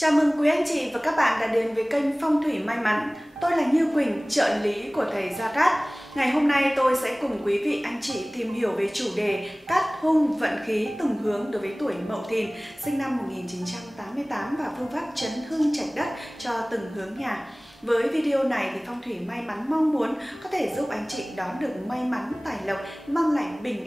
Chào mừng quý anh chị và các bạn đã đến với kênh Phong thủy may mắn. Tôi là Như Quỳnh, trợ lý của thầy Gia Cát. Ngày hôm nay tôi sẽ cùng quý vị anh chị tìm hiểu về chủ đề Cát hung vận khí từng hướng đối với tuổi Mậu Thìn, sinh năm 1988 và phương pháp chấn hương trạch đất cho từng hướng nhà. Với video này thì Phong Thủy may mắn mong muốn có thể giúp anh chị đón được may mắn, tài lộc, mang lại bình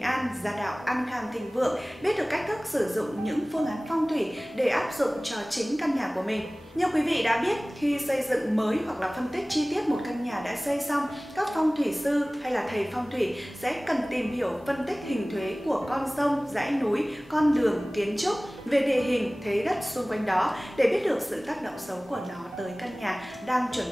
an, gia đạo an khang thịnh vượng, biết được cách thức sử dụng những phương án phong thủy để áp dụng cho chính căn nhà của mình. Như quý vị đã biết, khi xây dựng mới hoặc là phân tích chi tiết một căn nhà đã xây xong, các phong thủy sư hay là thầy phong thủy sẽ cần tìm hiểu phân tích hình thuế của con sông, dãy núi, con đường, kiến trúc về địa hình, thế đất xung quanh đó để biết được sự tác động xấu của nó tới căn nhà đang chuẩn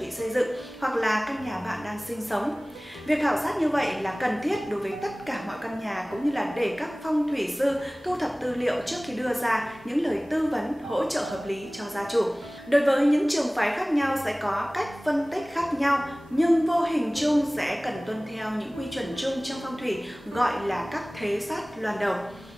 bị xây dựng hoặc là căn nhà bạn đang sinh sống. Việc khảo sát như vậy là cần thiết đối với tất cả mọi căn nhà cũng như là để các phong thủy sư thu thập tư liệu trước khi đưa ra những lời tư vấn hỗ trợ hợp lý cho gia chủ. Đối với những trường phái khác nhau sẽ có cách phân tích khác nhau, nhưng vô hình chung sẽ cần tuân theo những quy chuẩn chung trong phong thủy, gọi là các thế sát loan đầu.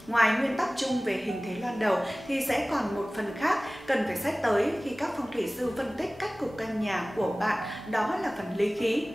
Ngoài nguyên tắc chung về hình thế loan đầu thì sẽ còn một phần khác cần phải xét tới khi các phong thủy sư phân tích cách cục căn nhà của bạn, đó là phần lý khí.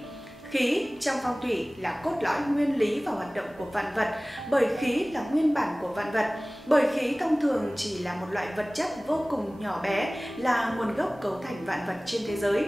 Khí trong phong thủy là cốt lõi nguyên lý và hoạt động của vạn vật, bởi khí là nguyên bản của vạn vật. Bởi khí thông thường chỉ là một loại vật chất vô cùng nhỏ bé, là nguồn gốc cấu thành vạn vật trên thế giới.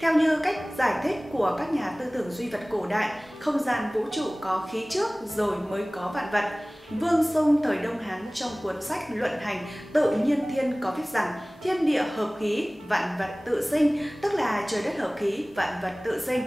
Theo như cách giải thích của các nhà tư tưởng duy vật cổ đại, không gian vũ trụ có khí trước rồi mới có vạn vật. Vương Sung thời Đông Hán trong cuốn sách Luận Hành Tự nhiên thiên có viết rằng thiên địa hợp khí, vạn vật tự sinh, tức là trời đất hợp khí, vạn vật tự sinh.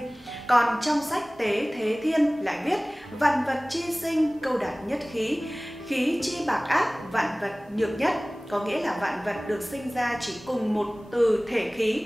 Còn trong sách Tế Thế Thiên lại viết vạn vật chi sinh, câu đạt nhất khí, khí chi bạc ác, vạn vật nhược nhất, có nghĩa là vạn vật được sinh ra chỉ cùng một từ thể khí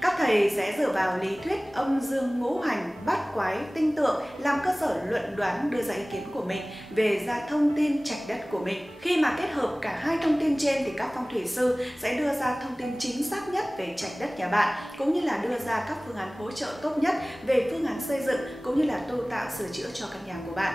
các thầy sẽ dựa vào lý thuyết âm dương ngũ hành, bát quái, tinh tượng làm cơ sở luận đoán đưa ra ý kiến của mình về ra thông tin trạch đất của mình. Khi mà kết hợp cả hai thông tin trên thì các phong thủy sư sẽ đưa ra thông tin chính xác nhất về trạch đất nhà bạn cũng như là đưa ra các phương án hỗ trợ tốt nhất về phương án xây dựng cũng như là tu tạo sửa chữa cho căn nhà của bạn.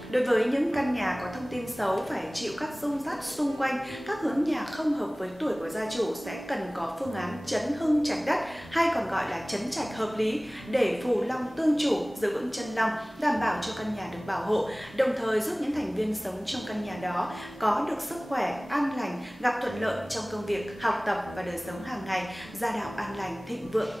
Đối với những căn nhà có thông tin xấu phải chịu các rung rắt xung quanh, các hướng nhà không hợp với tuổi của gia chủ sẽ cần có phương án chấn hưng trạch đất hay còn gọi là chấn trạch hợp lý để phù long tương chủ, giữ vững chân long, đảm bảo cho căn nhà được bảo hộ, đồng thời giúp những thành viên sống trong căn nhà đó có được sức khỏe, an lành, gặp thuận lợi trong công việc, học tập và đời sống hàng ngày, gia đạo an lành, thịnh vượng,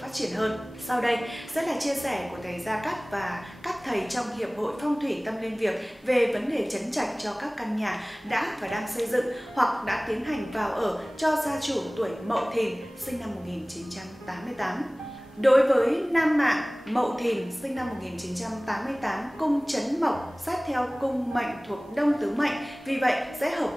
phát triển hơn. Sau đây sẽ là chia sẻ của thầy Gia Cát và các thầy trong Hiệp hội Phong thủy Tâm Liên Việc về vấn đề chấn trạch cho các căn nhà đã và đang xây dựng hoặc đã tiến hành vào ở cho gia chủ tuổi Mậu Thìn sinh năm 1988. Đối với nam mạng Mậu Thìn sinh năm 1988 cung chấn mộc, sát theo cung mệnh thuộc đông tứ mệnh. Vì vậy, sẽ hợp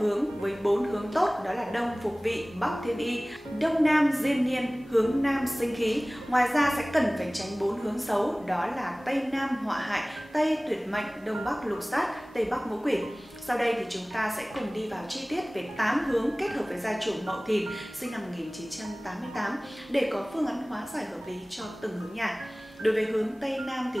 hướng với bốn hướng tốt, đó là đông phục vị, bắc thiên y, đông nam diên niên hướng nam sinh khí. Ngoài ra, sẽ cần phải tránh bốn hướng xấu, đó là tây nam họa hại, tây tuyệt mệnh, đông bắc lục sát, tây bắc ngũ quỷ sau đây thì chúng ta sẽ cùng đi vào chi tiết về 8 hướng kết hợp với gia chủ Mậu Thìn sinh năm 1988 để có phương án hóa giải hợp lý cho từng hướng nhà. Đối với hướng Tây Nam thì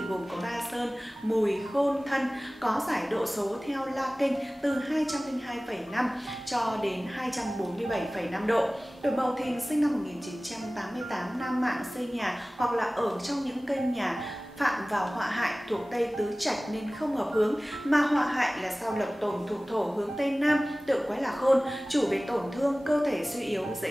gồm có Ba Sơn, Mùi, Khôn, Thân có giải độ số theo La Kinh từ 202,5 cho đến 247,5 độ. Tuổi Mậu Thìn sinh năm 1988 Nam Mạng xây nhà hoặc là ở trong những kênh nhà phạm vào họa hại thuộc Tây Tứ Trạch nên không hợp hướng, mà họa hại là sao lập tổn thuộc thổ hướng Tây Nam, tự quái là khôn, chủ về tổn thương, cơ thể suy yếu, dễ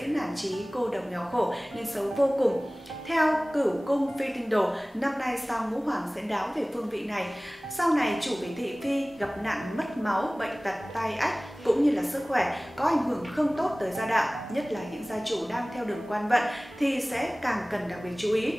nản trí, cô độc nghèo khổ nên xấu vô cùng. Theo cửu cung phi tinh đồ, năm nay sao ngũ hoàng sẽ đáo về phương vị này. Sau này chủ về thị phi gặp nạn mất máu, bệnh tật, tai ách, cũng như là sức khỏe có ảnh hưởng không tốt tới gia đạo, nhất là những gia chủ đang theo đường quan vận thì sẽ càng cần đặc biệt chú ý.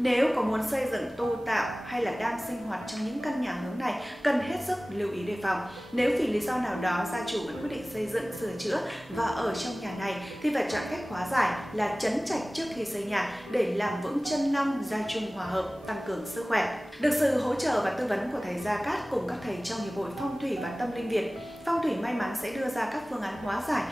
Nếu có muốn xây dựng tu tạo hay là đang sinh hoạt trong những căn nhà hướng này, cần hết sức lưu ý đề phòng. Nếu vì lý do nào đó gia chủ vẫn quyết định xây dựng, sửa chữa và ở trong nhà này thì phải chọn cách hóa giải là chấn chạch trước khi xây nhà để làm vững chân long, gia chung hòa hợp, tăng cường sức khỏe. Được sự hỗ trợ và tư vấn của thầy Gia Cát cùng các thầy trong Hiệp hội Phong thủy và Tâm linh Việt, Phong thủy may mắn sẽ đưa ra các phương án hóa giải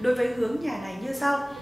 đối với hướng nhà này như sau.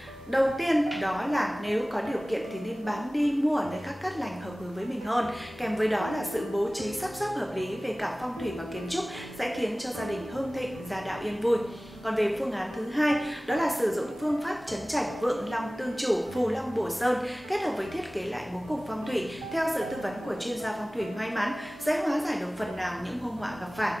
Đầu tiên đó là nếu có điều kiện thì nên bán đi mua ở nơi khác cắt lành hợp hướng với mình hơn. Kèm với đó là sự bố trí sắp xếp hợp lý về cả phong thủy và kiến trúc sẽ khiến cho gia đình hương thịnh, gia đạo yên vui. Còn về phương án thứ hai, đó là sử dụng phương pháp chấn trạch vượng long tương chủ, phù long bổ sơn kết hợp với thiết kế lại bố cục phong thủy theo sự tư vấn của chuyên gia phong thủy may mắn sẽ hóa giải được phần nào những hung họa gặp phải.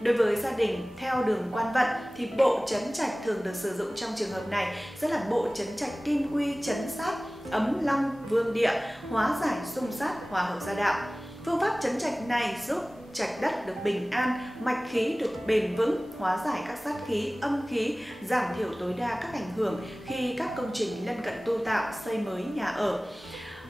Đối với gia đình theo đường quan vận thì bộ chấn trạch thường được sử dụng trong trường hợp này sẽ là bộ chấn trạch kim quy chấn sát, ấm long, vương địa, hóa giải xung sát, hòa hợp gia đạo. Phương pháp chấn trạch này giúp trạch đất được bình an, mạch khí được bền vững, hóa giải các sát khí, âm khí, giảm thiểu tối đa các ảnh hưởng khi các công trình lân cận tu tạo, xây mới nhà ở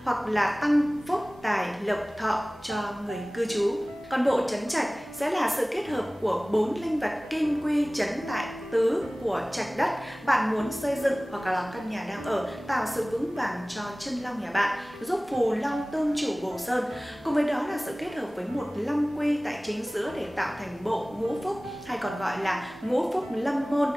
hoặc là tăng phúc tài lộc thọ cho người cư trú. Còn bộ chấn trạch sẽ là sự kết hợp của bốn linh vật kim quy chấn tại tứ của trạch đất. Bạn muốn xây dựng hoặc là căn nhà đang ở, tạo sự vững vàng cho chân long nhà bạn, giúp phù long tương chủ bổ sơn. Cùng với đó là sự kết hợp với một long quy tại chính giữa để tạo thành bộ ngũ phúc, hay còn gọi là ngũ phúc lâm môn,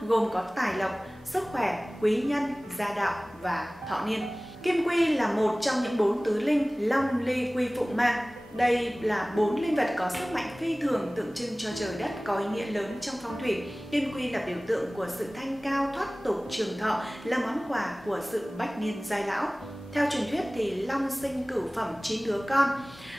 gồm có tài lộc, sức khỏe, quý nhân, gia đạo và thọ niên. Kim Quy là một trong những bốn tứ linh Long Ly Quy Phụng Ma đây là bốn linh vật có sức mạnh phi thường tượng trưng cho trời đất có ý nghĩa lớn trong phong thủy. Kim quy là biểu tượng của sự thanh cao thoát tục trường thọ, là món quà của sự bách niên giai lão. Theo truyền thuyết thì long sinh cửu phẩm chín đứa con.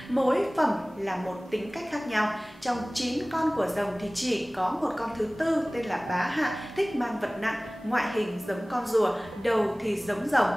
Mỗi phẩm là một tính cách khác nhau. Trong 9 con của rồng thì chỉ có một con thứ tư tên là bá hạ, thích mang vật nặng, ngoại hình giống con rùa, đầu thì giống rồng.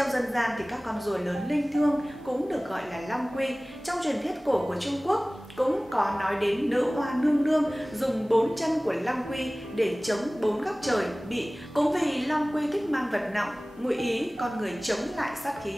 Trong dân gian thì các con rùa lớn linh thương cũng được gọi là long quy. Trong truyền thuyết cổ của Trung Quốc cũng có nói đến nữ hoa nương nương dùng bốn chân của long quy để chống bốn góc trời bị, cũng vì long quy thích mang vật nặng ngụy ý con người chống lại sát khí,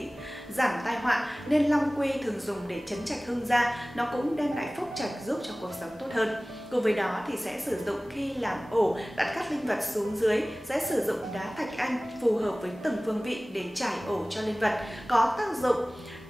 giảm tai họa nên long quy thường dùng để chấn trạch hương gia, nó cũng đem lại phúc trạch giúp cho cuộc sống tốt hơn. Cùng với đó thì sẽ sử dụng khi làm ổ, đặt các linh vật xuống dưới, sẽ sử dụng đá thạch anh phù hợp với từng phương vị để trải ổ cho linh vật, có tác dụng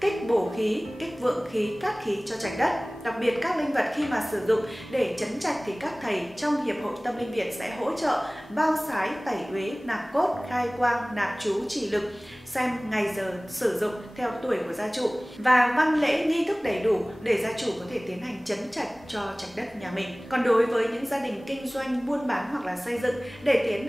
kích bổ khí, kích vượng khí, cát khí cho trạch đất. Đặc biệt các linh vật khi mà sử dụng để chấn trạch thì các thầy trong Hiệp hội Tâm Linh Việt sẽ hỗ trợ bao sái, tẩy uế, nạp cốt, khai quang, nạp chú, chỉ lực, xem ngày giờ sử dụng theo tuổi của gia chủ và văn lễ nghi thức đầy đủ để gia chủ có thể tiến hành chấn trạch cho trạch đất nhà mình. Còn đối với những gia đình kinh doanh, buôn bán hoặc là xây dựng để tiến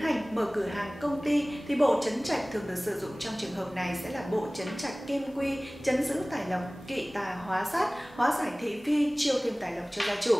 hành mở cửa hàng công ty thì bộ chấn trạch thường được sử dụng trong trường hợp này sẽ là bộ chấn trạch kim quy, chấn giữ tài lộc, kỵ tà hóa sát, hóa giải thị phi, chiêu thêm tài lộc cho gia chủ.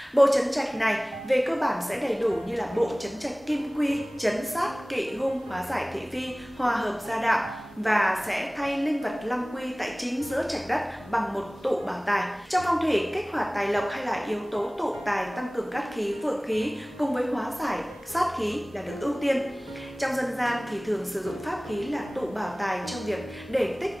Bộ chấn trạch này về cơ bản sẽ đầy đủ như là bộ chấn trạch kim quy, chấn sát, kỵ hung, hóa giải thị phi, hòa hợp gia đạo và sẽ thay linh vật long quy tại chính giữa trạch đất bằng một tụ bảo tài. Trong phong thủy, kích hoạt tài lộc hay là yếu tố tụ tài tăng cường cát khí, vượng khí cùng với hóa giải sát khí là được ưu tiên. Trong dân gian thì thường sử dụng pháp khí là tụ bảo tài trong việc để tích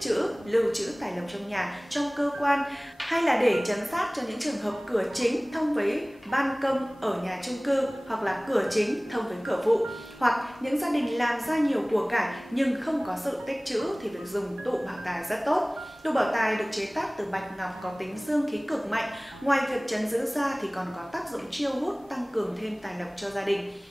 trữ, lưu trữ tài lộc trong nhà, trong cơ quan hay là để chấn sát cho những trường hợp cửa chính thông với ban công ở nhà chung cư hoặc là cửa chính thông với cửa phụ hoặc những gia đình làm ra nhiều của cải nhưng không có sự tích trữ thì việc dùng tụ bảo tài rất tốt. Đồ bảo tài được chế tác từ bạch ngọc có tính dương khí cực mạnh. Ngoài việc chấn giữ ra thì còn có tác dụng chiêu hút, tăng cường thêm tài lộc cho gia đình.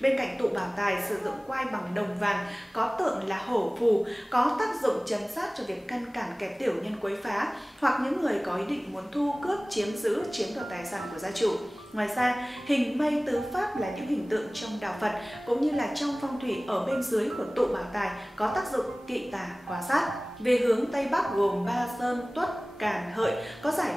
Bên cạnh tụ bảo tài sử dụng quai bằng đồng vàng, có tượng là hổ phù, có tác dụng chấn sát cho việc ngăn cản kẻ tiểu nhân quấy phá, hoặc những người có ý định muốn thu cướp, chiếm giữ, chiếm đoạt tài sản của gia chủ. Ngoài ra, hình mây tứ pháp là những hình tượng trong đạo Phật cũng như là trong phong thủy ở bên dưới của tụ bảo tài có tác dụng kỵ tà hóa sát. Về hướng Tây Bắc gồm Ba Sơn, Tuất, Càn, Hợi có giải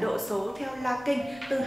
độ số theo La Kinh từ 292,5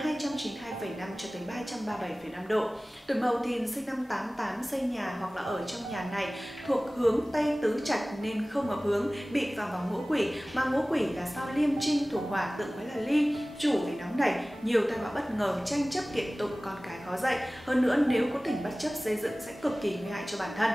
cho tới 337,5 độ. Tuổi Mậu Thìn sinh năm 88 xây nhà hoặc là ở trong nhà này thuộc hướng Tây Tứ Trạch nên không hợp hướng, bị vào vào ngũ quỷ mà ngũ quỷ là sao liêm trinh thuộc hỏa tượng với là ly, chủ vì nóng nảy, nhiều tai họa bất ngờ, tranh chấp kiện tụng con cái khó dạy. Hơn nữa nếu có tình bất chấp xây dựng sẽ cực kỳ nguy hại cho bản thân.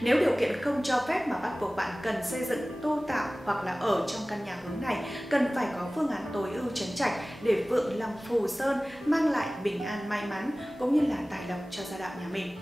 Nếu điều kiện không cho phép mà bắt buộc bạn cần xây dựng, tu tạo hoặc là ở trong căn nhà hướng này, cần phải có phương án tối ưu trấn trạch để vượng lòng phù sơn mang lại bình an may mắn cũng như là tài lộc cho gia đạo nhà mình.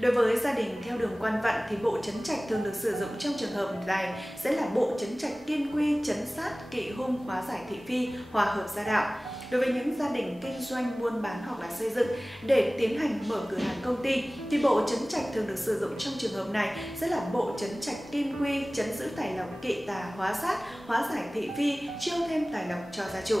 Đối với gia đình theo đường quan vận thì bộ chấn trạch thường được sử dụng trong trường hợp này sẽ là bộ chấn trạch kiên quy, chấn sát, kỵ hung, hóa giải thị phi, hòa hợp gia đạo đối với những gia đình kinh doanh buôn bán hoặc là xây dựng để tiến hành mở cửa hàng công ty thì bộ chấn trạch thường được sử dụng trong trường hợp này sẽ là bộ chấn trạch kim quy, chấn giữ tài lộc, kỵ tà, hóa sát, hóa giải thị phi, chiêu thêm tài lộc cho gia chủ.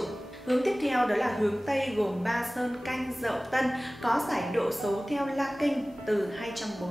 Hướng tiếp theo đó là hướng Tây gồm Ba Sơn, Canh, Dậu, Tân có giải độ số theo La Kinh từ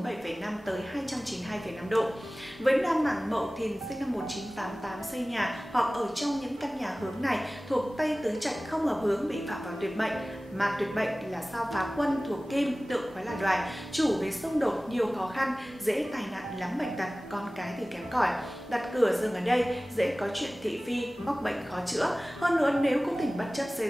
247,5 tới 292,5 độ. Với nam mạng Mậu Thìn sinh năm 1988 xây nhà hoặc ở trong những căn nhà hướng này thuộc Tây Tứ Trạch không hợp hướng bị phạm vào tuyệt mệnh mà tuyệt mệnh là sao phá quân thuộc kim tượng quái là đoài, chủ về xung đột nhiều khó khăn, dễ tai nạn lắm bệnh tật, con cái thì kém cỏi. Đặt cửa dừng ở đây, dễ có chuyện thị phi, mắc bệnh khó chữa. Hơn nữa nếu cố tình bất chấp xây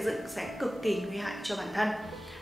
dựng sẽ cực kỳ nguy hại cho bản thân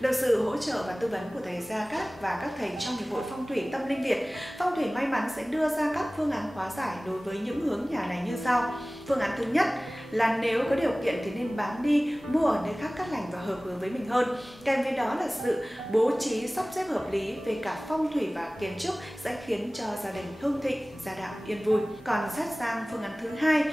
được sự hỗ trợ và tư vấn của thầy Gia Cát và các thầy trong Hiệp hội Phong thủy Tâm Linh Việt, Phong thủy may mắn sẽ đưa ra các phương án hóa giải đối với những hướng nhà này như sau. Phương án thứ nhất là nếu có điều kiện thì nên bán đi, mua ở nơi khác cắt lành và hợp hướng với mình hơn. Kèm với đó là sự bố trí sắp xếp hợp lý về cả phong thủy và kiến trúc sẽ khiến cho gia đình hưng thịnh, gia đạo yên vui. Còn sát sang phương án thứ hai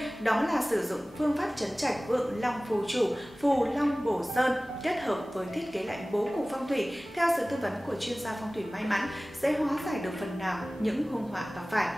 đó là sử dụng phương pháp chấn trạch vượng long phù chủ, phù long bổ sơn kết hợp với thiết kế lại bố cục phong thủy, theo sự tư vấn của chuyên gia phong thủy may mắn, sẽ hóa giải được phần nào những hung họa gặp phải.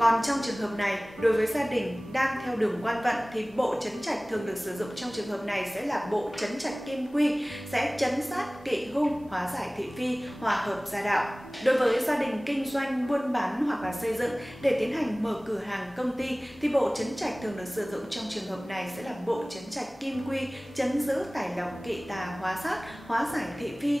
Còn trong trường hợp này, đối với gia đình đang theo đường quan vận thì bộ chấn trạch thường được sử dụng trong trường hợp này sẽ là bộ chấn trạch kim quy, sẽ chấn sát kỵ hung, hóa giải thị phi, hòa hợp gia đạo. Đối với gia đình kinh doanh, buôn bán hoặc là xây dựng để tiến hành mở cửa hàng công ty thì bộ chấn trạch thường được sử dụng trong trường hợp này sẽ là bộ chấn trạch kim quy, chấn giữ tài lộc, kỵ tà, hóa sát, hóa giải thị phi,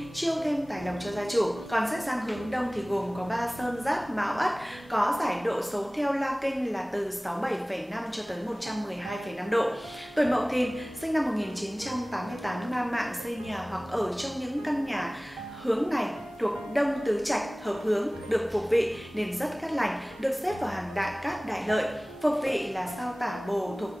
chiêu thêm tài lộc cho gia chủ. Còn xét sang hướng đông thì gồm có ba sơn giáp mão ất, có giải độ số theo La Kinh là từ 67,5 cho tới 112,5 độ. Tuổi Mậu Thìn sinh năm 1988 nam mạng xây nhà hoặc ở trong những căn nhà hướng này thuộc đông tứ trạch hợp hướng, được phục vị nên rất cát lành, được xếp vào hàng đại cát đại lợi. Phục vị là sao tả bồ thuộc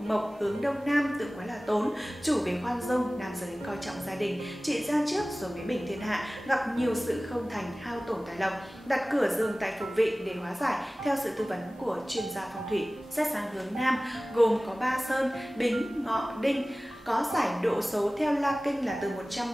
mộc hướng đông nam tự quái là tốn, chủ về khoan dung nam giới coi trọng gia đình. Trị ra trước rồi mới bình thiên hạ, gặp nhiều sự không thành, hao tổn tài lộc. Đặt cửa giường tại phục vị để hóa giải, theo sự tư vấn của chuyên gia phong thủy. Xét sang hướng nam, gồm có ba sơn, bính, ngọ, đinh. Có giải độ số theo la kinh là từ 100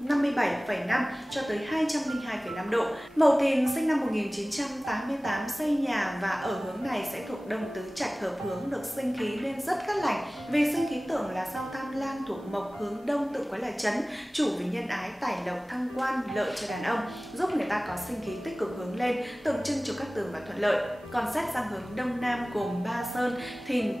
57,5 cho tới 202,5 độ. Mậu Thìn sinh năm 1988 xây nhà và ở hướng này sẽ thuộc đông tứ trạch hợp hướng được sinh khí nên rất cát lành. Vì sinh khí tượng là sao tam lang thuộc mộc hướng đông tự quái là chấn, chủ vì nhân ái tài lộc thăng quan lợi cho đàn ông, giúp người ta có sinh khí tích cực hướng lên, tượng trưng cho các tường và thuận lợi. Còn xét sang hướng đông nam gồm ba sơn, thìn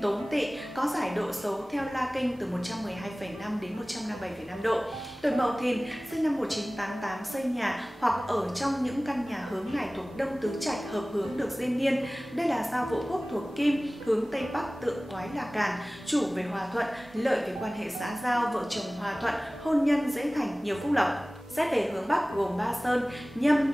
tốn Tị có giải độ số theo la kinh từ 112,5 đến 157,5 độ. Tuổi Mậu Thìn sinh năm 1988 xây nhà hoặc ở trong những căn nhà hướng này thuộc đông tứ trạch hợp hướng được diên niên. Đây là sao vũ quốc thuộc kim, hướng tây bắc tượng quái là càn, chủ về hòa thuận, lợi về quan hệ xã giao, vợ chồng hòa thuận, hôn nhân dễ thành nhiều phúc lộc. Xét về hướng Bắc gồm Ba Sơn, Nhâm,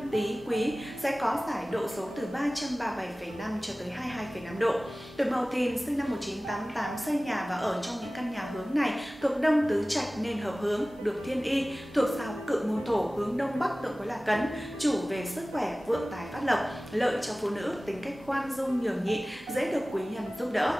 Tý, Quý sẽ có giải độ số từ 337,5 cho tới 22,5 độ. Tuổi Mậu Thìn sinh năm 1988 xây nhà và ở trong những căn nhà hướng này thuộc Đông Tứ Trạch nên hợp hướng, được thiên y, thuộc sao cự môn thổ hướng Đông Bắc tượng với là cấn, chủ về sức khỏe, vượng tài phát lộc, lợi cho phụ nữ, tính cách khoan dung nhường nhịn, dễ được quý nhân giúp đỡ.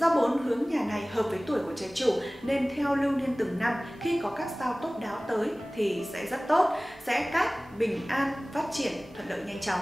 Do bốn hướng nhà này hợp với tuổi của trái chủ nên theo lưu niên từng năm khi có các sao tốt đáo tới thì sẽ rất tốt, sẽ cát, bình an, phát triển, thuận lợi nhanh chóng.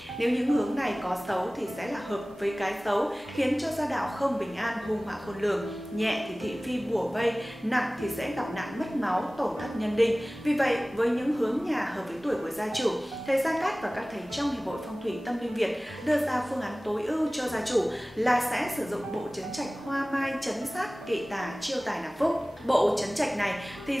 Nếu những hướng này có xấu thì sẽ là hợp với cái xấu, khiến cho gia đạo không bình an, hung họa khôn lường. Nhẹ thì thị phi bùa vây, nặng thì sẽ gặp nạn mất máu, tổn thất nhân đinh. Vì vậy, với những hướng nhà hợp với tuổi của gia chủ, thầy Gia Cát và các thầy trong Hiệp hội Phong thủy Tâm Linh Việt đưa ra phương án tối ưu cho gia chủ là sẽ sử dụng bộ chấn trạch hoa mai chấn sát kỵ tà chiêu tài nạp phúc. Bộ chấn trạch này thì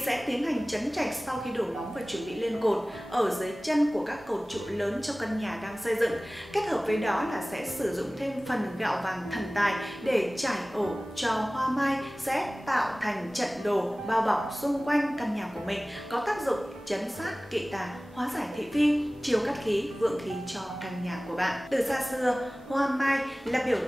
sẽ tiến hành chấn trạch sau khi đổ móng và chuẩn bị lên cột ở dưới chân của các cột trụ lớn trong căn nhà đang xây dựng. Kết hợp với đó là sẽ sử dụng thêm phần gạo vàng thần tài để trải ổ cho hoa mai sẽ tạo thành trận đồ bao bọc xung quanh căn nhà của mình có tác dụng chấn sát kỵ tà, hóa giải thị phi, chiều cắt khí, vượng khí cho căn nhà của bạn. Từ xa xưa, hoa mai là biểu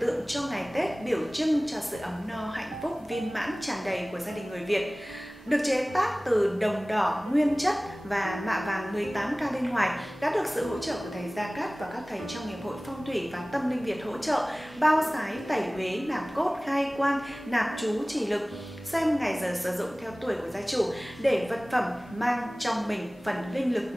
tượng cho ngày Tết biểu trưng cho sự ấm no, hạnh phúc, viên mãn tràn đầy của gia đình người Việt được chế tác từ đồng đỏ nguyên chất và mạ vàng 18K bên ngoài đã được sự hỗ trợ của thầy Gia Cát và các thầy trong Hiệp hội Phong thủy và Tâm linh Việt hỗ trợ bao sái, tẩy huế nạp cốt, khai quang, nạp chú, chỉ lực xem ngày giờ sử dụng theo tuổi của gia chủ để vật phẩm mang trong mình phần linh lực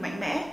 mạnh mẽ.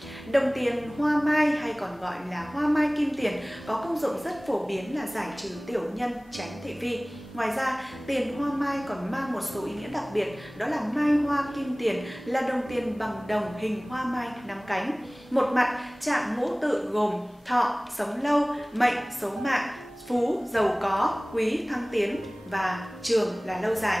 Đồng tiền hoa mai hay còn gọi là hoa mai kim tiền có công dụng rất phổ biến là giải trừ tiểu nhân, tránh thị phi. Ngoài ra, tiền hoa mai còn mang một số ý nghĩa đặc biệt, đó là mai hoa kim tiền là đồng tiền bằng đồng hình hoa mai năm cánh. Một mặt chạm ngũ tự gồm thọ, sống lâu, mệnh, số mạng, phú, giàu có, quý, thăng tiến và trường là lâu dài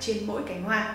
trên mỗi cánh hoa.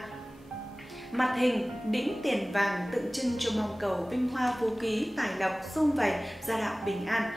Mặt hình đĩnh tiền vàng tượng trưng cho mong cầu vinh hoa phú quý, tài lộc, sung vầy, gia đạo bình an.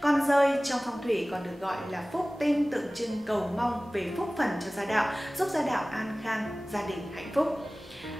Con rơi trong phong thủy còn được gọi là phúc tinh tượng trưng cầu mong về phúc phần cho gia đạo, giúp gia đạo an khang, gia đình hạnh phúc.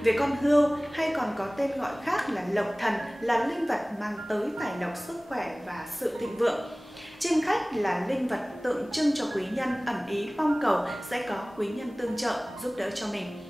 Về con hươu hay còn có tên gọi khác là lộc thần là linh vật mang tới tài lộc sức khỏe và sự thịnh vượng. Chim khách là linh vật tượng trưng cho quý nhân ẩn ý mong cầu sẽ có quý nhân tương trợ giúp đỡ cho mình.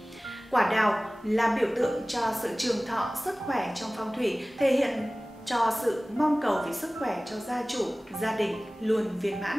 Quả đào là biểu tượng cho sự trường thọ, sức khỏe trong phong thủy, thể hiện cho sự mong cầu về sức khỏe cho gia chủ, gia đình luôn viên mãn.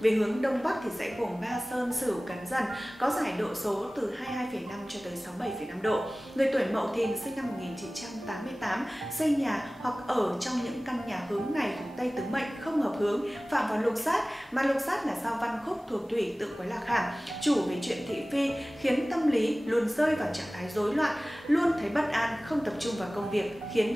Về hướng Đông Bắc thì sẽ gồm Ba Sơn, Sửu, Cấn Dần có giải độ số từ 22,5 cho tới 67,5 độ. Người tuổi Mậu Thìn sinh năm 1988 xây nhà hoặc ở trong những căn nhà hướng này hướng Tây Tứ Mệnh không hợp hướng, phạm vào lục sát mà lục sát là sao văn khúc thuộc thủy tự quái lạc hàm, chủ về chuyện thị phi khiến tâm lý luôn rơi vào trạng thái rối loạn, luôn thấy bất an, không tập trung vào công việc khiến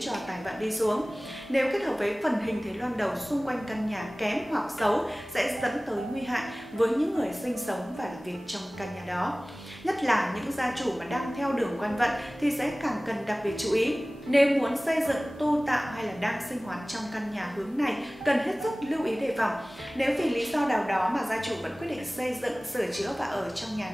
cho tài vận đi xuống. Nếu kết hợp với phần hình thế loan đầu xung quanh căn nhà kém hoặc xấu sẽ dẫn tới nguy hại với những người sinh sống và làm việc trong căn nhà đó. Nhất là những gia chủ mà đang theo đường quan vận thì sẽ càng cần đặc biệt chú ý. Nếu muốn xây dựng, tu tạo hay là đang sinh hoạt trong căn nhà hướng này, cần hết sức lưu ý đề phòng. Nếu vì lý do nào đó mà gia chủ vẫn quyết định xây dựng, sửa chữa và ở trong nhà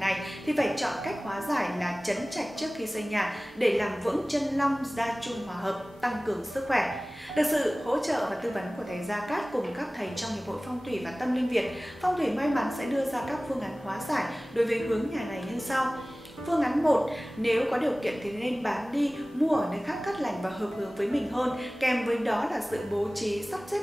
này thì phải chọn cách hóa giải là chấn trạch trước khi xây nhà để làm vững chân long gia trung hòa hợp, tăng cường sức khỏe. Được sự hỗ trợ và tư vấn của thầy Gia Cát cùng các thầy trong Hiệp hội Phong thủy và Tâm linh Việt, Phong thủy may mắn sẽ đưa ra các phương án hóa giải đối với hướng nhà này như sau. Phương án 1, nếu có điều kiện thì nên bán đi, mua ở nơi khác cắt lành và hợp hướng với mình hơn. Kèm với đó là sự bố trí, sắp xếp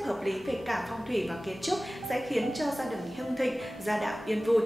hợp lý về cả phong thủy và kiến trúc sẽ khiến cho gia đình hưng thịnh, gia đạo yên vui.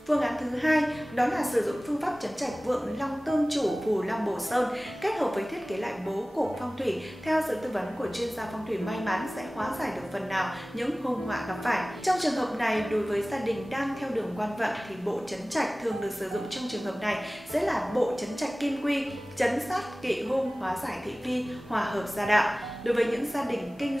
Phương án thứ hai đó là sử dụng phương pháp chấn trạch vượng long tương chủ phù long bổ sơn kết hợp với thiết kế lại bố cục phong thủy theo sự tư vấn của chuyên gia phong thủy may mắn sẽ hóa giải được phần nào những hung họa gặp phải. Trong trường hợp này đối với gia đình đang theo đường quan vận thì bộ chấn trạch thường được sử dụng trong trường hợp này sẽ là bộ chấn trạch kim quy, chấn sát kỵ hung, hóa giải thị phi, hòa hợp gia đạo đối với những gia đình kinh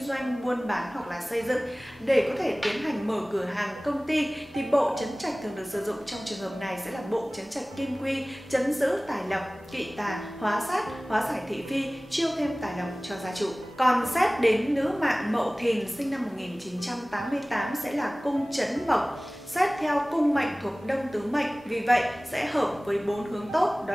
doanh buôn bán hoặc là xây dựng để có thể tiến hành mở cửa hàng công ty thì bộ chấn trạch thường được sử dụng trong trường hợp này sẽ là bộ chấn trạch kim quy, chấn giữ tài lộc, kỵ tà, hóa sát, hóa giải thị phi, chiêu thêm tài lộc cho gia chủ. Còn xét đến nữ mạng mậu thìn sinh năm 1988 sẽ là cung chấn mộc. Xét theo cung mệnh thuộc đông tứ mệnh, vì vậy sẽ hợp với bốn hướng tốt, đó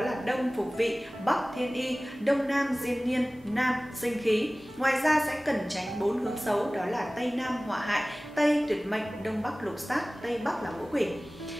là đông phục vị, bắc thiên y, đông nam diên niên, nam sinh khí. Ngoài ra sẽ cần tránh bốn hướng xấu, đó là tây nam họa hại, tây tuyệt mệnh, đông bắc lục sát, tây bắc là ngũ quỷ.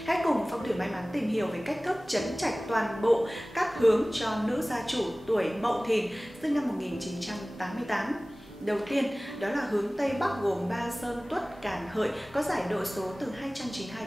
Hãy cùng Phong thủy may mắn tìm hiểu về cách thức chấn trạch toàn bộ các hướng cho nữ gia chủ tuổi Mậu Thìn sinh năm 1988. Đầu tiên, đó là hướng Tây Bắc gồm Ba Sơn, Tuất, Càn, Hợi có giải độ số từ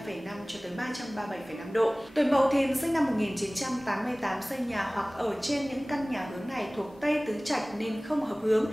292,5 cho tới 337,5 độ. Tuổi Mậu Thìn sinh năm 1988 xây nhà hoặc ở trên những căn nhà hướng này thuộc Tây Tứ Trạch nên không hợp hướng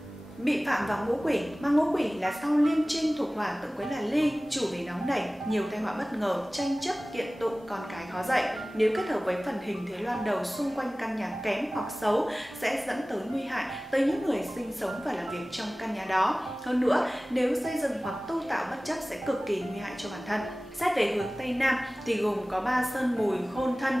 bị phạm vào ngũ quỷ, mà ngũ quỷ là sau liêm trinh thuộc hỏa tự quấy là ly, chủ về nóng nảy, nhiều tai họa bất ngờ, tranh chấp, kiện tụng con cái khó dạy. Nếu kết hợp với phần hình thế loan đầu xung quanh căn nhà kém hoặc xấu, sẽ dẫn tới nguy hại tới những người sinh sống và làm việc trong căn nhà đó. Hơn nữa, nếu xây dựng hoặc tu tạo bất chấp sẽ cực kỳ nguy hại cho bản thân. Xét về hướng Tây Nam thì gồm có ba sơn mùi khôn thân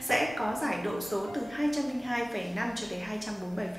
sẽ có giải độ số từ 202,5 cho tới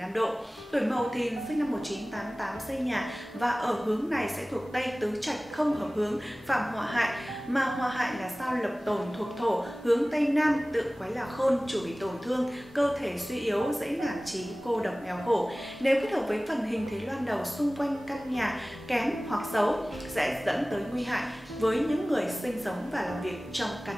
247,5 độ. Tuổi Mậu Thìn sinh năm 1988 xây nhà và ở hướng này sẽ thuộc Tây Tứ Trạch không hợp hướng phạm họa hại. Mà họa hại là sao lập tồn thuộc thổ hướng Tây Nam tự quái là khôn chủ bị tổn thương cơ thể suy yếu dễ nản trí cô độc nghèo khổ. Nếu kết hợp với phần hình thế loan đầu xung quanh căn nhà kém hoặc xấu sẽ dẫn tới nguy hại với những người sinh sống và làm việc trong căn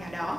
nhà đó.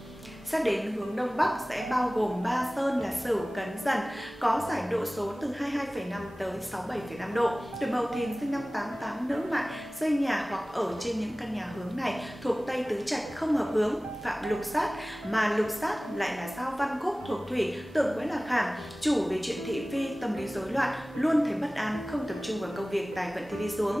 Xét đến hướng Đông Bắc sẽ bao gồm ba sơn là Sửu, Cấn, Dần, có giải độ số từ 22,5 tới 67,5 độ. Tuổi Mậu Thìn sinh năm 88 nữ mạng xây nhà hoặc ở trên những căn nhà hướng này thuộc Tây Tứ Trạch không hợp hướng, phạm lục sát mà lục sát lại là sao văn khúc thuộc thủy, tượng quế là khảm, chủ về chuyện thị phi, tâm lý rối loạn, luôn thấy bất an, không tập trung vào công việc, tài vận thì đi xuống.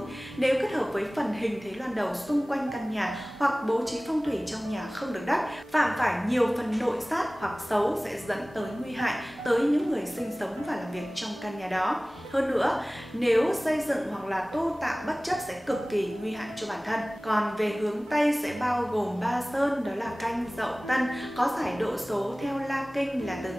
Nếu kết hợp với phần hình thế loan đầu xung quanh căn nhà hoặc bố trí phong thủy trong nhà không được đắc, phạm phải nhiều nhiều phần nội sát hoặc xấu sẽ dẫn tới nguy hại tới những người sinh sống và làm việc trong căn nhà đó. Hơn nữa, nếu xây dựng hoặc là tu tạo bất chấp sẽ cực kỳ nguy hại cho bản thân. Còn về hướng Tây sẽ bao gồm ba sơn đó là canh, dậu, tân, có giải độ số theo La Kinh là từ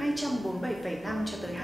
247,5 cho tới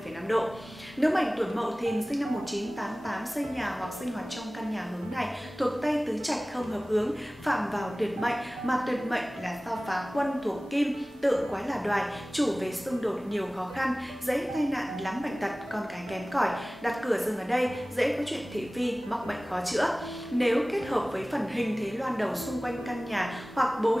292,5 độ. Nếu mệnh tuổi Mậu Thìn sinh năm 1988 xây nhà hoặc sinh hoạt trong căn nhà hướng này thuộc Tây Tứ Trạch không hợp hướng, phạm vào tuyệt mệnh mà tuyệt mệnh là sao phá quân thuộc Kim, tự quái là đoài, chủ về xung đột nhiều khó khăn, dễ tai nạn lắm bệnh tật, con cái kém cỏi, đặt cửa dừng ở đây, dễ có chuyện thị phi, mắc bệnh khó chữa. Nếu kết hợp với phần hình thế loan đầu xung quanh căn nhà hoặc bố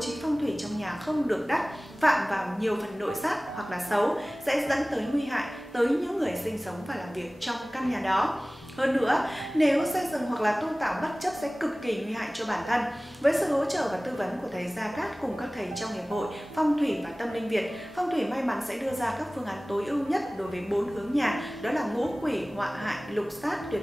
trí phong thủy trong nhà không được đắc, phạm vào nhiều phần nội sát hoặc là xấu sẽ dẫn tới nguy hại tới những người sinh sống và làm việc trong căn nhà đó. Hơn nữa, nếu xây dựng hoặc là tu tạo bất chấp sẽ cực kỳ nguy hại cho bản thân. Với sự hỗ trợ và tư vấn của thầy Gia Cát cùng các thầy trong hiệp hội Phong thủy và Tâm linh Việt, Phong thủy may mắn sẽ đưa ra các phương án tối ưu nhất đối với bốn hướng nhà, đó là ngũ quỷ, họa hại, lục sát, tuyệt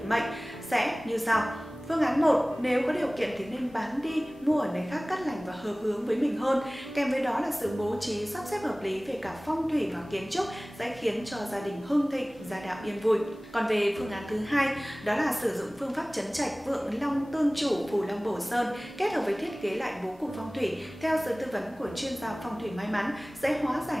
mệnh sẽ như sau. Phương án 1, nếu có điều kiện thì nên bán đi, mua ở nơi khác cắt lành và hợp hướng với mình hơn. Kèm với đó là sự bố trí sắp xếp hợp lý về cả phong thủy và kiến trúc sẽ khiến cho gia đình hưng thịnh, gia đạo yên vui. Còn về phương án thứ hai, đó là sử dụng phương pháp chấn trạch vượng long tương chủ phù long bổ sơn kết hợp với thiết kế lại bố cục phong thủy theo sự tư vấn của chuyên gia phong thủy may mắn sẽ hóa giải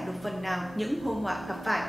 được phần nào những hô họa gặp phải.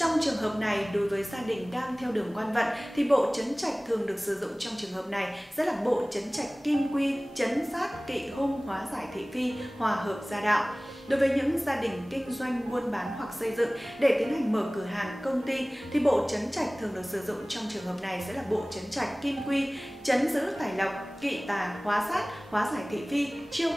Trong trường hợp này, đối với gia đình đang theo đường quan vận thì bộ chấn trạch thường được sử dụng trong trường hợp này sẽ là bộ chấn trạch kim quy, chấn sát, kỵ hung, hóa giải thị phi, hòa hợp gia đạo. Đối với những gia đình kinh doanh, buôn bán hoặc xây dựng để tiến hành mở cửa hàng, công ty thì bộ chấn trạch thường được sử dụng trong trường hợp này sẽ là bộ chấn trạch kim quy, chấn giữ tài lộc, kỵ tà, hóa sát, hóa giải thị phi, chiêu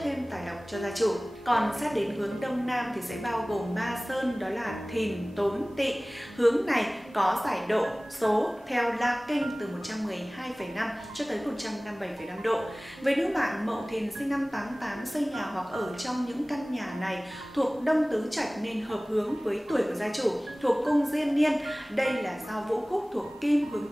thêm tài lộc cho gia chủ. Còn xét đến hướng đông nam thì sẽ bao gồm ba sơn đó là thìn, tốn, tỵ. Hướng này có giải độ số theo La Kinh từ 112,5 cho tới 157,5 độ. Với nữ mạng Mậu Thìn sinh năm 88 xây nhà hoặc ở trong những căn nhà này thuộc Đông Tứ Trạch nên hợp hướng với tuổi của gia chủ thuộc cung Diên Niên. Đây là sao vũ khúc thuộc Kim hướng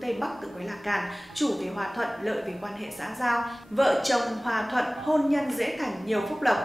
Tây Bắc tự với là Càn, chủ về hòa thuận, lợi về quan hệ xã giao. Vợ chồng hòa thuận, hôn nhân dễ thành nhiều phúc lộc.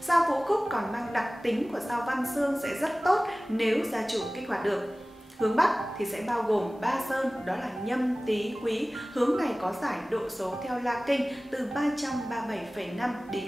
Sao vũ khúc còn mang đặc tính của sao văn xương sẽ rất tốt nếu gia chủ kích hoạt được. Hướng Bắc thì sẽ bao gồm ba sơn đó là nhâm, tý, quý. Hướng này có giải độ số theo La Kinh từ 337,5 đến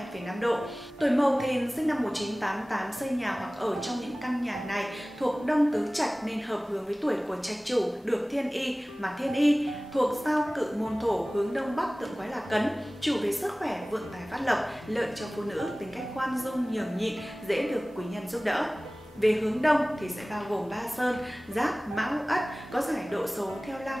22,5 độ. Tuổi Mậu Thìn sinh năm 1988 xây nhà hoặc ở trong những căn nhà này thuộc Đông Tứ Trạch nên hợp hướng với tuổi của trạch chủ được thiên y mà thiên y thuộc sao cự môn thổ hướng Đông Bắc tượng quái là cấn, chủ về sức khỏe, vượng tài phát lộc, lợi cho phụ nữ, tính cách khoan dung, nhường nhịn, dễ được quý nhân giúp đỡ. Về hướng đông thì sẽ bao gồm Ba Sơn, Giáp, Mão, Ất có giải độ số theo La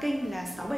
Kinh là 67,5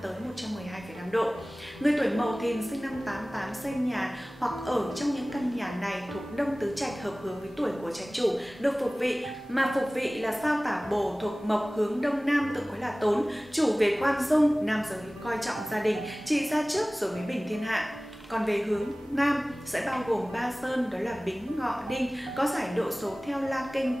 tới 112,5 độ. Người tuổi Mậu Thìn sinh năm 88 xây nhà hoặc ở trong những căn nhà này thuộc Đông Tứ Trạch hợp hướng với tuổi của trạch chủ được phục vị mà phục vị là sao tả bổ thuộc Mộc hướng Đông Nam tự quái là Tốn, chủ về quan dung, nam giới coi trọng gia đình, trị ra trước rồi mới bình thiên hạ. Còn về hướng Nam sẽ bao gồm ba sơn đó là Bính, Ngọ, Đinh có giải độ số theo La Kinh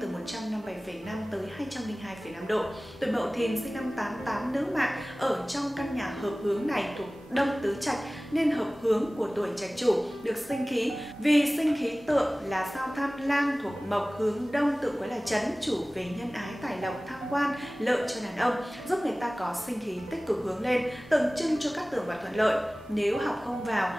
từ 157,5 tới 202,5 độ. Tuổi Mậu Thìn sinh năm 88 nữ mạng ở trong căn nhà hợp hướng này thuộc Đông Tứ Trạch nên hợp hướng của tuổi trạch chủ được sinh khí vì sinh khí tượng là sao tham lang thuộc mộc hướng đông tự với là chấn chủ về nhân ái tài lộc thăng quan lợi cho đàn ông giúp người ta có sinh khí tích cực hướng lên tượng trưng cho các tưởng và thuận lợi nếu học không vào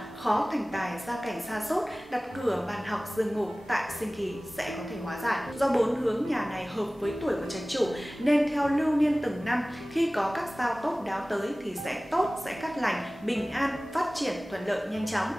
khó thành tài gia cảnh xa sốt đặt cửa bàn học giường ngủ tại sinh kỳ sẽ có thể hóa giải do bốn hướng nhà này hợp với tuổi của trạch chủ nên theo lưu niên từng năm khi có các sao tốt đáo tới thì sẽ tốt sẽ cắt lành bình an phát triển thuận lợi nhanh chóng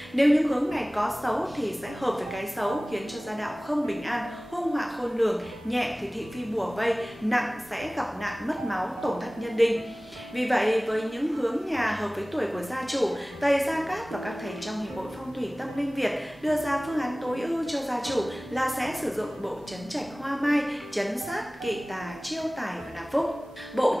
nếu những hướng này có xấu thì sẽ hợp với cái xấu khiến cho gia đạo không bình an, hung họa khôn lường, nhẹ thì thị phi bùa vây, nặng sẽ gặp nạn mất máu, tổn thất nhân đinh. Vì vậy, với những hướng nhà hợp với tuổi của gia chủ, thầy Gia Cát và các thầy trong Hiệp hội Phong thủy Tâm linh Việt đưa ra phương án tối ưu cho gia chủ là sẽ sử dụng bộ chấn trạch hoa mai, chấn sát, kỵ tà, chiêu tài và đạp phúc. Bộ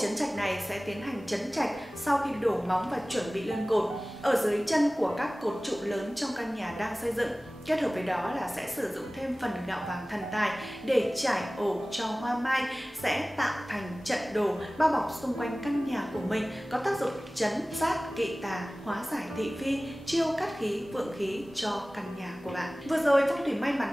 chấn trạch này sẽ tiến hành chấn trạch sau khi đổ móng và chuẩn bị lên cột ở dưới chân của các cột trụ lớn trong căn nhà đang xây dựng Kết hợp với đó là sẽ sử dụng thêm phần gạo vàng thần tài để trải ổ cho hoa mai sẽ tạo thành trận đồ bao bọc xung quanh căn nhà của mình có tác dụng chấn sát kỵ tà, hóa giải thị phi, chiêu cắt khí, vượng khí cho căn nhà của bạn. Vừa rồi Phong thủy may mắn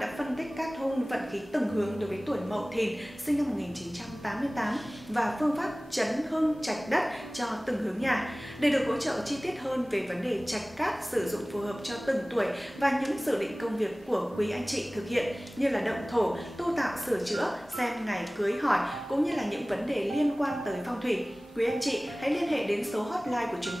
đã phân tích các hung vận khí từng hướng đối với tuổi Mậu Thìn sinh năm 1988 và phương pháp chấn hưng trạch đất cho từng hướng nhà. Để được hỗ trợ chi tiết hơn về vấn đề trạch cát sử dụng phù hợp cho từng tuổi và những dự định công việc của quý anh chị thực hiện như là động thổ, tu tạo sửa chữa, xem ngày cưới hỏi cũng như là những vấn đề liên quan tới phong thủy. Quý anh chị hãy liên hệ đến số hotline của chúng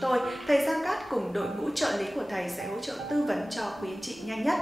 tôi. Thầy Giang Cát cùng đội ngũ trợ lý của thầy sẽ hỗ trợ tư vấn cho quý anh chị nhanh nhất.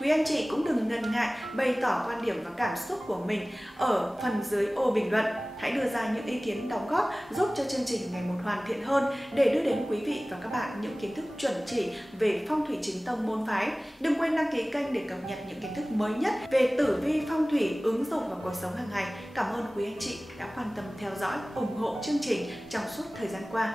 Quý anh chị cũng đừng ngần ngại bày tỏ quan điểm và cảm xúc của mình ở phần dưới ô bình luận. Hãy đưa ra những ý kiến đóng góp giúp cho chương trình ngày một hoàn thiện hơn để đưa đến quý vị và các bạn những kiến thức chuẩn chỉ về phong thủy chính tông môn phái. Đừng quên đăng ký kênh để cập nhật những kiến thức mới nhất về tử vi phong thủy ứng dụng vào cuộc sống hàng ngày. Cảm ơn quý anh chị đã quan tâm theo dõi, ủng hộ chương trình trong suốt thời gian qua.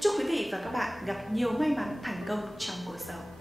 Chúc quý vị và các bạn gặp nhiều may mắn thành công trong cuộc sống.